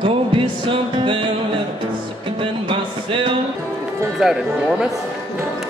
Gonna be something little sicker than myself. It turns out enormous,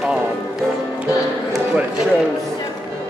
um, but it shows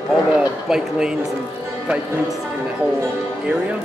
all the bike lanes and bike routes in the whole area.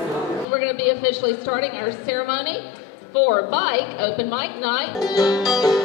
We're gonna be officially starting our ceremony for Bike Open Mic Night.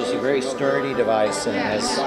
It's a very sturdy device and has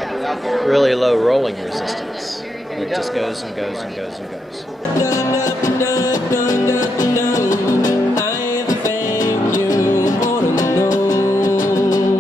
really low rolling resistance. It just goes and goes and goes and goes.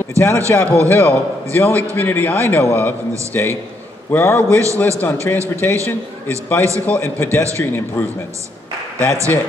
The town of Chapel Hill is the only community I know of in the state where our wish list on transportation is bicycle and pedestrian improvements. That's it.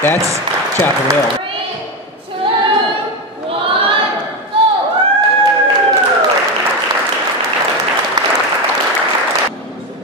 That's Chapel Hill.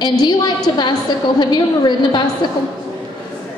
And do you like to bicycle? Have you ever ridden a bicycle?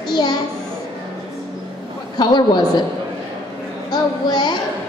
Yes. What color was it? A what?